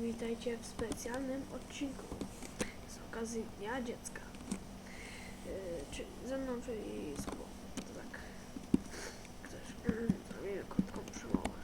Witajcie w specjalnym odcinku z okazji Dnia Dziecka. Yy, czy ze mną, czyli z Kubą. Tak. Ktoś zrobimy krótką przemowę.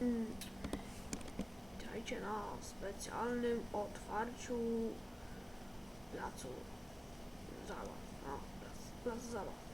Mm. Witajcie na specjalnym otwarciu placu zabaw. No, plac, plac zabaw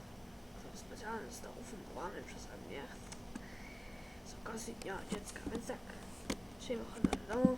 który specjalnie został ufundowany przeze mnie. Z okazji Dnia Dziecka, więc tak, dzisiaj wychodzę do domu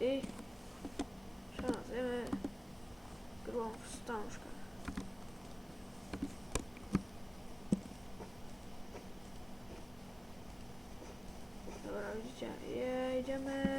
i przenosimy grubą wstążkę. Dobra, widzicie, jedziemy,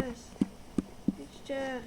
idźcie,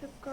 szybko.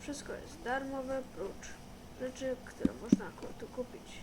Wszystko jest darmowe, prócz rzeczy, które można tu kupić.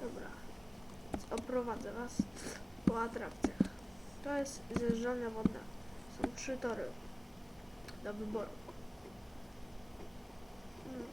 Dobra, więc oprowadzę Was po atrakcjach. To jest zjeżdżalnia wodna. Są trzy tory do wyboru. Mm.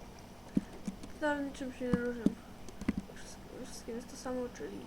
Totalnie się nie różnią. Wszystkim jest to samo, czyli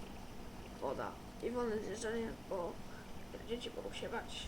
woda i wolne zjeżdżanie, bo dzieci mogą się bać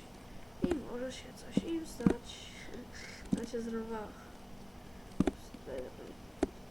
i może się coś im stać. Ona się zrywała.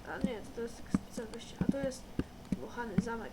A nie, to, to jest taka specjalność. A to jest dmuchany zamek.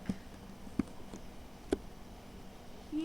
Jej,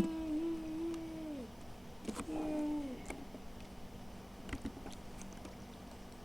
jej.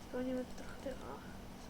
Spełnimy trochę tego.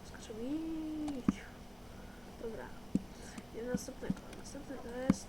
Skoczymy. Idź. Dobra. I następnego. Następne to jest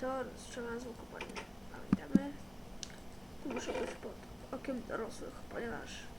tor strzelania z palnego. Pamiętamy? Tu muszę być pod okiem dorosłych, ponieważ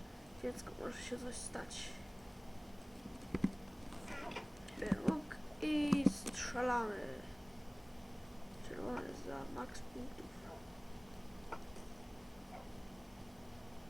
dziecko może się coś stać. Łuk i strzelamy. Czerwony za max punktów.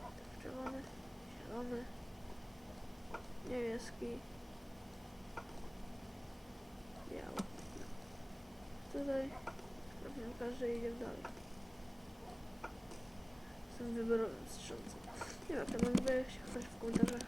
Tak, czerwony, zielony, niebieski, biały. Tutaj robimy każdy idzie dalej. Jestem wyborowym strzelcem. Nie wiem, to mógłby się ktoś w komentarzach,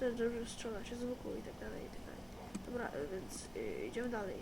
jest dobrze strzela się z łuku i tak dalej, i tak dalej. Dobra, więc y, idziemy dalej.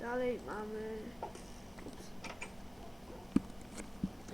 Dalej mamy... Ups.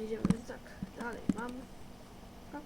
Idziemy więc tak, dalej mamy... Tak.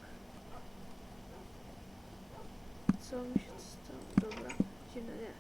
Co mi się stało? Dobra, dziwne, nie.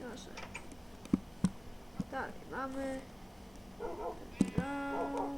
Nieważne. Dalej mamy... Tam...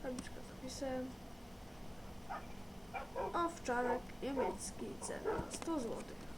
Z zapisem. Owczarek niemiecki, cena 100 zł.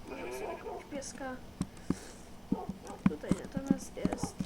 Możemy sobie kupić pieska. Tutaj natomiast jest...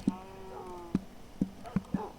O!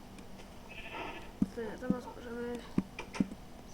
Tutaj natomiast możemy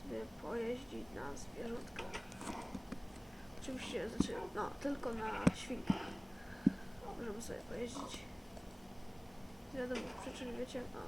sobie pojeździć na zwierzątkach. Oczywiście, znaczy, no, tylko na świnkach. Możemy sobie pojeździć. Nie wiadomo, przyczyn wiecie, no.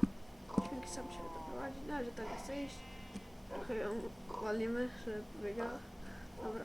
Świnki sam się doprowadzi. Na razie tak chce iść. Trochę ją walimy, żeby pobiegała. Dobra.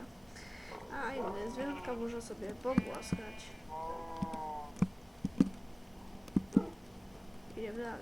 A inne zwierzątka można sobie pogłaskać. Idziemy dalej.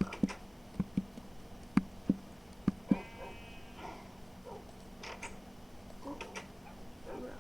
Dobra.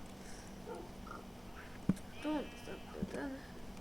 Tu następny ten.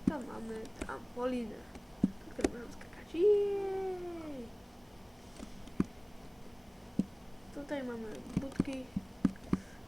Tam mamy trampolinę, na której możemy skakać. Jej! Tutaj mamy budki,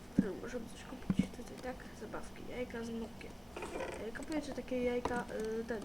w których możemy coś kupić. Tutaj tak, zabawki, jajka z mlekiem. E, Kupujecie takie jajka, y, ten,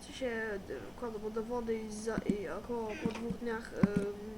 co się y, kładą do wody i, za, i około po dwóch dniach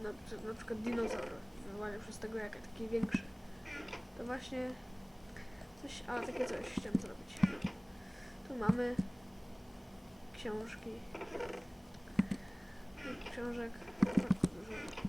na, na przykład dinozaur wyłania przez tego jajka, taki większy. To właśnie coś, a takie coś chciałem zrobić. Tu mamy książki. Książek bardzo dużo.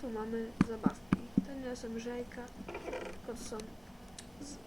Tu mamy zabawki. To nie są jajka, tylko to są z,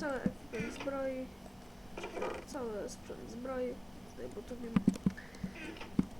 całe ekwipunek zbroi. No, cały sprzęt zbroi. Tutaj butowiem.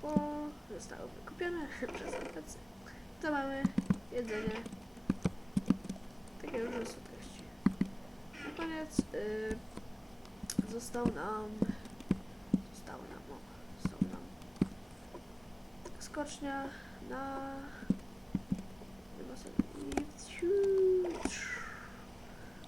Bo zostały wykupione przez NPC. To mamy jedzenie. Takie różne słodkości. Na koniec y, został nam zostało nam, o, został nam skocznia na basen. I ciu, ciu.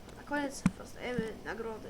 Na koniec rozdajemy nagrody.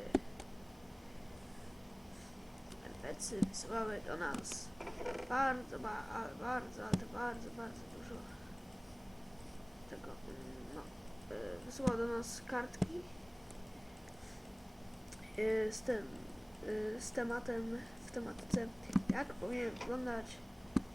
NPC wysyłały do nas bardzo, bardzo, bardzo, bardzo dużo tego, mm, no, y, do nas kartki y, z tym, y, z tematem, w tematyce jak powinien wyglądać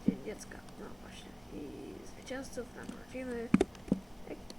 Dzień Dziecka, no właśnie i zwycięzców nagrodzimy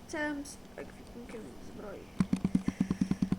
całym ekwipunkiem zbroi.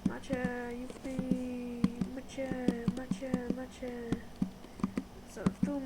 Macie, jupi, macie, macie, macie cały w.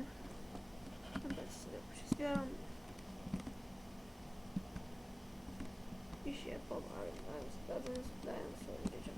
Dobra, sobie się zbieram. I się pobawię, dając, dając swoim dzieciom.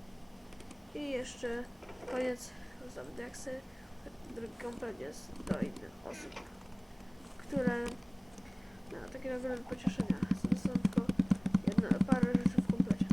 I jeszcze koniec rozdamy deksy. Drugi komplet jest do innych osób, które na takie nagrody pocieszenia są tylko jedno, parę rzeczy w komplecie.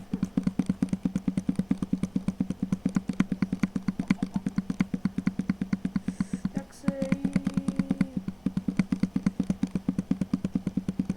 Deksy i...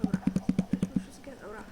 Dobra, weźmy wszystkie, dobra.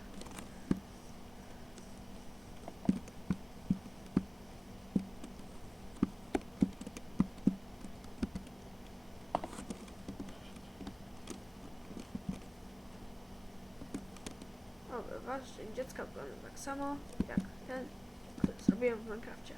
Dobra, wasz dzień dziecka wygląda tak samo jak ten, który zrobiłem w Minecrafcie.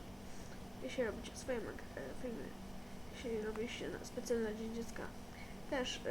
Jeśli robicie swoje e, filmy, jeśli robiliście na specjalny dzień dziecka też e,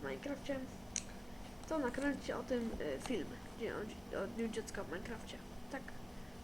w Minecrafcie, to nakręćcie o tym e, film, gdzie o, o dniu dziecka w Minecrafcie. Tak,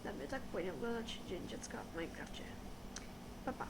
dla mnie tak powinien wyglądać dzień dziecka w Minecrafcie. Papa,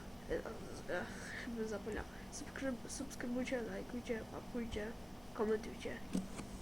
bym zapomniał. Subskryb, subskrybujcie, lajkujcie, łapkujcie, komentujcie.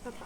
Papa.